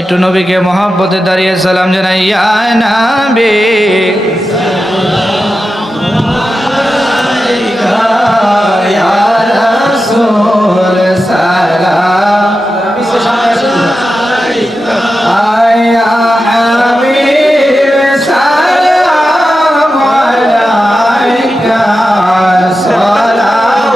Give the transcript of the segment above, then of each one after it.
একটু নবীকে মহাব্বতে দাঁড়িয়ে সালাম জানাই ইয়া নাবি।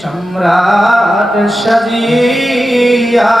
সম্রাট সাজিয়া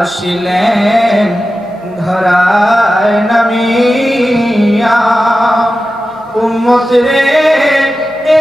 আসিলেন ধরায় নামিয়া। উম্মত রে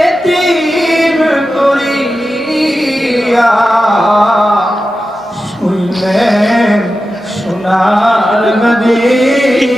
এতিম করিয়া শুনলেন সোনার মদিনা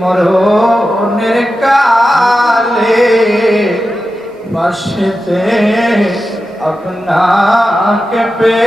মরণের কালে বাসতে আপনাকে পে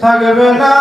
থাকবে না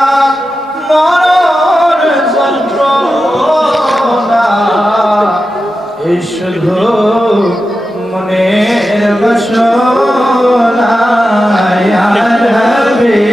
মরণ যন্ত্রণা। এই শুধু মনের বাসনা ইয়া নবী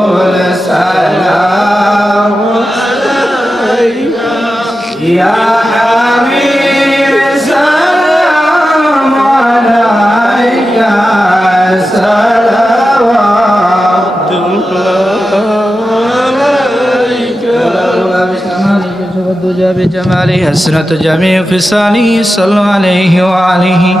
بجماله حسنة جميع فصاله صلى عليه وآله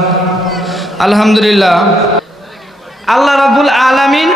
الحمد لله আল্লাহ রাবুল আলামিন